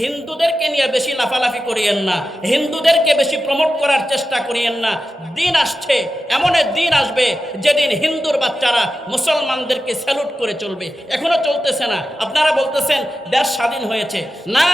হিন্দুদেরকে নিয়ে বেশি লাফালাফি করিয়েন না, হিন্দুদেরকে বেশি প্রমোট করার চেষ্টা করিয়েন না। দিন আসছে, এমন দিন আসবে, যেদিন হিন্দুর বাচ্চারা মুসলমানদেরকে স্যালুট করে চলবে। এখনও চলতেছে না। আপনারা বলতেছেন, দেশ স্বাধীন হয়েছে। না,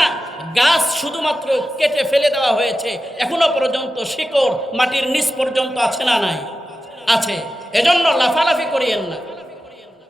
গাছ শুধুমাত্র কেটে ফেলে দেওয়া হয়েছে। এখনও পর্যন্ত শিকড় মাটির নিচ পর্যন্ত আছে না নাই? আছে। এজন্য লাফালাফি করিয়েন না।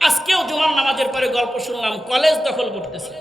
আজকেও জুমার নামাজের পরে গল্প শুনলাম, কলেজ দখল করতেছে।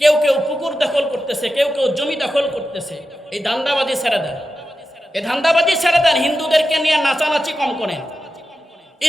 কেউ কেউ পুকুর দখল করতেছে, কেউ কেউ জমি দখল করতেছে। এই ধান্দাবাজি ছেড়ে দেন। এই ধান্দাবাজি ছেড়ে দেন, হিন্দুদেরকে নিয়ে নাচানাচি কম করেন।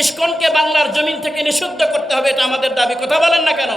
ইস্কনকে বাংলার জমিন থেকে নিষিদ্ধ করতে হবে, এটা আমাদের দাবি। কথা বলেন না কেন?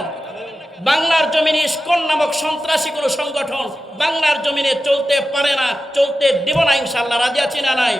বাংলার জমিনে ইস্কন নামক সন্ত্রাসী কোনো সংগঠন বাংলার জমিনে চলতে পারে না, চলতে দিব না ইনশাল্লাহ রাজি আছি না নাই?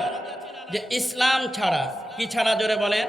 যে ইসলাম ছাড়া, কি ছাড়া জোরে বলেন?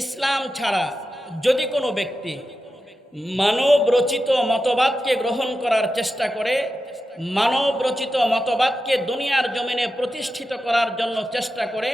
ইসলাম ছাড়া যদি কোনো ব্যক্তি মানব রচিত মতবাদকে গ্রহণ করার চেষ্টা করে মানব রচিত মতবাদকে দুনিয়ার জমিনে প্রতিষ্ঠিত করার জন্য চেষ্টা করে,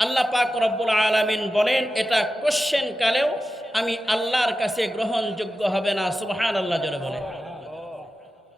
আল্লাহ পাক রব্বুল আলামিন বলেন, এটা কোশ্চেন কালেও আমি আল্লাহর কাছে গ্রহণযোগ্য হবে না। সুবহান আল্লাহ জোরে বলেন।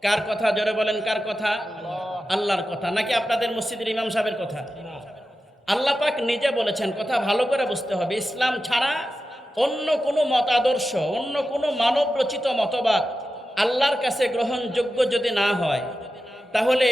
কার কথা? জোরে বলেন, কার কথা? আল্লাহর কথা। নাকি আপনাদের মসজিদের ইমাম সাহেবের কথা? আল্লাহ পাক নিজে বলেছেন, কথা ভালো করে বুঝতে হবে। ইসলাম ছাড়া অন্য কোনো মতাদর্শ অন্য কোনো মানব রচিত মতবাদ আল্লাহর কাছে গ্রহণযোগ্য যদি না হয়, তাহলে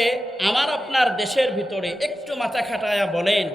আমার আপনার দেশের ভিতরে একটু মাথা খাটায়া বলেন,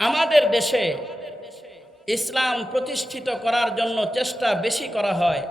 আমাদের দেশে ইসলাম প্রতিষ্ঠিত করার জন্য চেষ্টা বেশি করা হয়,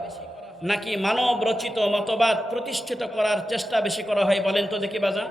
নাকি মানব রচিত মতবাদ প্রতিষ্ঠিত করার চেষ্টা বেশি করা হয় বলেন তো দেখি বাজা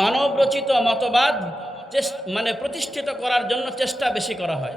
মানব রচিত মতবাদ মানে প্রতিষ্ঠিত করার জন্য চেষ্টা বেশি করা হয়।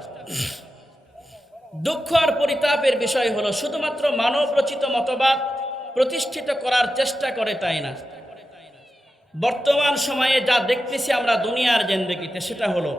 দুঃখ আর পরিতাপের বিষয় হলো শুধুমাত্র মানব রচিত মতবাদ প্রতিষ্ঠিত করার চেষ্টা করে তাই না। বর্তমান সময়ে যা দেখতেছি আমরা দুনিয়ার জেন্দেগিতে, সেটা হলো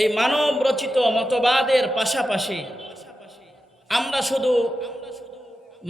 এই মানব রচিত মতবাদের পাশাপাশি আমরা শুধু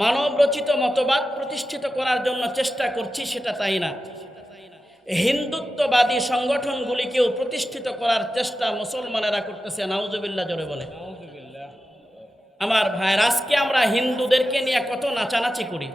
মানব রচিত মতবাদ প্রতিষ্ঠিত করার জন্য চেষ্টা করছি, সেটা তাই না। হিন্দুত্ববাদী সংগঠনগুলিকেও প্রতিষ্ঠিত করার চেষ্টা মুসলমানেরা করতেছে নাউজুবিল্লাহ জোরে বলে আমার ভাইয়ের আজকে আমরা হিন্দুদেরকে নিয়ে কত নাচানাচি করি।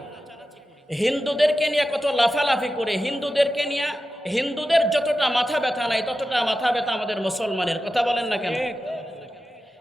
হিন্দুদেরকে নিয়ে কত লাফালাফি করে। হিন্দুদেরকে নিয়ে হিন্দুদের যতটা মাথা ব্যথা নাই ততটা মাথা ব্যথা আমাদের মুসলমানের। কথা বলেন না কেন?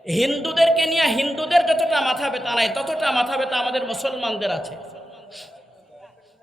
হিন্দুদেরকে নিয়ে হিন্দুদের যতটা মাথা ব্যথা নাই ততটা মাথা ব্যথা আমাদের মুসলমানদের আছে।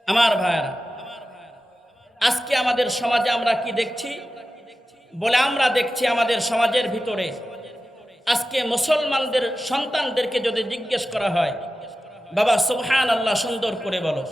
আমার ভাইয়েরা আজকে আমাদের সমাজে আমরা কি দেখছি? বলে আমরা দেখছি আমাদের সমাজের ভিতরে। আজকে মুসলমানদের সন্তানদেরকে যদি জিজ্ঞেস করা হয়, বাবা সুবহান আল্লাহ সুন্দর করে বলো।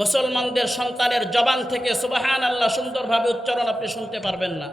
মুসলমানদের সন্তানের জবান থেকে সুবহান আল্লাহ সুন্দরভাবে উচ্চারণ আপনি শুনতে পারবেন না।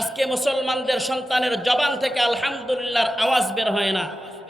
আজকে মুসলমানদের সন্তানের জবান থেকে আলহামদুলিল্লাহর আওয়াজ বের হয় না।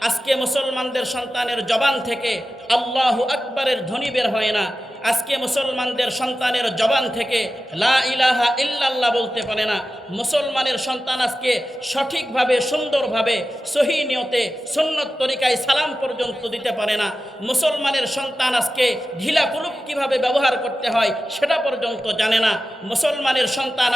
আজকে মুসলমানদের সন্তানের জবান থেকে আল্লাহ আকবরের ধ্বনি বের হয় না। আজকে মুসলমানদের সন্তানের জবান থেকে লা ইলাহা ইল্লাল্লাহ বলতে পারে না। মুসলমানের সন্তান আজকে সঠিকভাবে, সুন্দরভাবে, সহি নিয়তে, সুন্নত তরিকায় সালাম পর্যন্ত দিতে পারে না। মুসলমানের সন্তান আজকে ঢিলা কুলুপ কীভাবে ব্যবহার করতে হয় সেটা পর্যন্ত জানে না। মুসলমানের সন্তান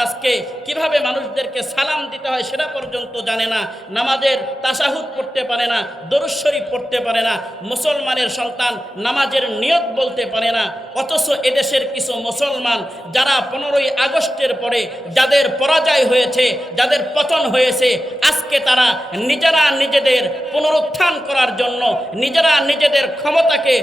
আজকে কীভাবে মানুষদেরকে সালাম দিতে হয় সেটা পর্যন্ত জানে না। নামাজের তাসাহুদ পড়তে পারে না, দরুদ শরীফ পড়তে পারে না। মুসলমানের সন্তান নামাজের নিয়ত বলতে পারে না। অথচ এদেশের কিছু মুসলমান যারা পনেরোই আগস্টের পরে যাদের পরাজয় হয়েছে, যাদের পতন হয়েছে, আজকে তারা নিজেরা নিজেদের পুনরুত্থান করার জন্য, নিজেরা নিজেদের ক্ষমতাকে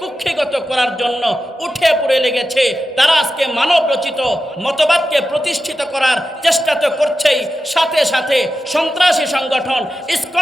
কুক্ষিগত করার জন্য উঠে পড়ে লেগেছে। তারা আজকে মানব রচিত মতবাদকে প্রতিষ্ঠিত করার চেষ্টা তো করছেই। সাথে সাথে সন্ত্রাসী সংগঠন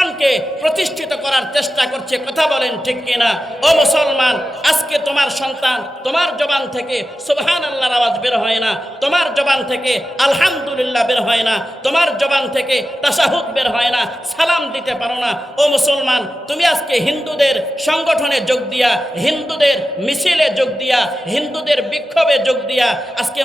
ইসকনকে প্রতিষ্ঠিত করার চেষ্টা করছে, কথা বলেন ঠিক কিনা? ও মুসলমান, আজকে তোমার সন্তান, তোমার জবান থেকে সুবহান আল্লাহর আওয়াজ বের হয় না। তোমার জবান থেকে আলহামদুলিল্লাহ বের হয় না। তোমার জবান থেকে তাসাহুদ বের হয় না। সালাম দিতে পারো না। ও মুসলমান, তুমি আজকে হিন্দুদের সংগঠনে যোগ দিয়া, হিন্দুদের মিছিলে যোগ দিয়া, হিন্দুদের বিক্ষোভে যোগ দিয়া আজকে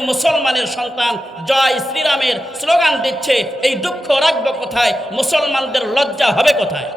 মুসলমানের সন্তান জয় শ্রীরামের স্লোগান দিচ্ছে। এই দুঃখ রাখব কোথায়? মুসলমানদের লজ্জা হবে কোথায়?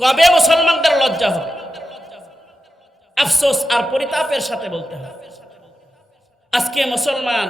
কবে মুসলমানদের লজ্জা হবে? আফসোস আর পরিতাপের সাথে বলতে হয়। আজকে মুসলমান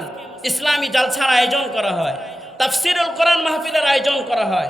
ইসলামী জালসার আয়োজন করা হয়, তাফসিরুল কোরআন মাহফিলের আয়োজন করা হয়।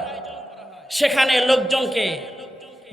সেখানে লোকজনকে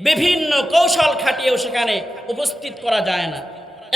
বিভিন্ন কৌশল খাটিয়েও সেখানে উপস্থিত করা যায় না।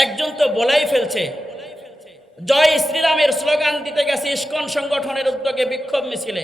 একজন তো বলেই ফেলছে, জয় শ্রীরামের স্লোগান দিতে গেছে ইস্কন সংগঠনের উদ্যোগে বিক্ষোভ মিছিলে।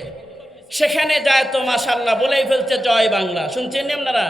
সেখানে যায় তো মাশাল্লাহ বলেই ফেলছে জয় বাংলা। শুনছেন আপনারা?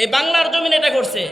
এই বাংলার জমিন এটা করছে।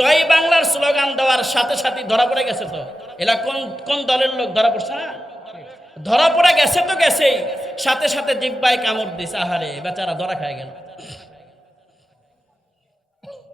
জয় বাংলার স্লোগান দেওয়ার সাথে সাথে ধরা পড়ে গেছে তো। এরা কোন কোন দলের লোক ধরা পড়ছে না? ধরা পড়ে গেছে তো গেছেই। সাথে সাথে জিব্বাই কামড় দিছে, আহারে, বেচারা ধরা খায় গেল।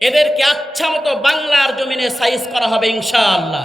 এদেরকে আচ্ছা মতো বাংলার জমিনে সাইজ করা হবে ইনশাআল্লাহ।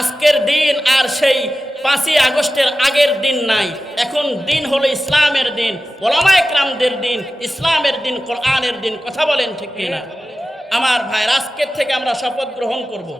আজকের দিন আর সেই পাঁচই আগস্টের আগের দিন নাই। এখন দিন হলো ইসলামের দিন ওলামা একরামদের দিন, ইসলামের দিন, কোরআনের দিন, কথা বলেন ঠিক কিনা? আমার ভাই আজকের থেকে আমরা শপথ গ্রহণ করব।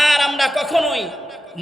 আর আমরা কখনোই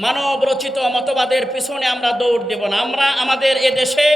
মানব রচিত মতবাদের পিছনে আমরা দৌড় দেব না। আমরা আমাদের এ দেশে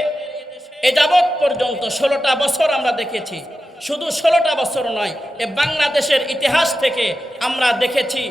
এ যাবৎ পর্যন্ত ষোলোটা বছর আমরা দেখেছি। শুধু ষোলোটা বছর নয়, এ বাংলাদেশের ইতিহাস থেকে আমরা দেখেছি,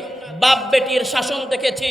বাপ বেটির শাসন দেখেছি।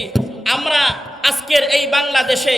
আমরা আজকের এই বাংলাদেশে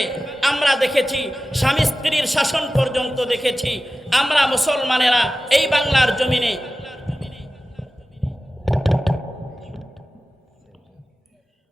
আমরা দেখেছি স্বামী স্ত্রীর শাসন পর্যন্ত দেখেছি। আমরা মুসলমানেরা এই বাংলার জমিনে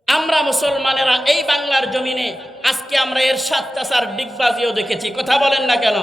আমরা মুসলমানেরা এই বাংলার জমিনে আজকে আমরা এর সাত চাষার ডিগবাজিও দেখেছি। কথা বলেন না কেন?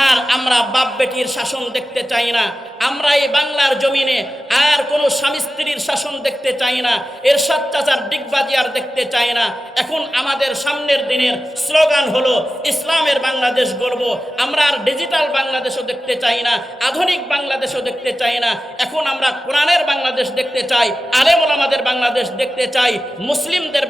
আর আমরা বাপ বেটির শাসন দেখতে চাই না। আমরা এই বাংলার জমিনে আর কোনো স্বামী স্ত্রীর শাসন দেখতে চাই না এর সাত চাচার ডিগবাজি আর দেখতে চাই না। এখন আমাদের সামনের দিনের স্লোগান হলো ইসলামের বাংলাদেশ গড়ব। আমরা আর ডিজিটাল বাংলাদেশও দেখতে চাই না আধুনিক বাংলাদেশও দেখতে চাই না। এখন আমরা কোরআনের বাংলাদেশ দেখতে চাই আলেমুল আমাদের বাংলাদেশ দেখতে চাই মুসলিমদের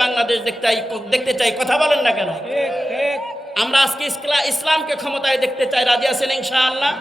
বাংলাদেশ দেখতে চাই দেখতে চাই। কথা বলেন না কেন? আমরা আজকে ইসলামকে ক্ষমতায় দেখতে চাই। রাজিয়া আছেন ইনশাআল্লাহ।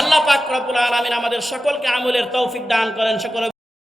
আল্লাহ পাক রব্বুল আলামিন আমাদের সকলকে আমলের তৌফিক দান করেন। সকল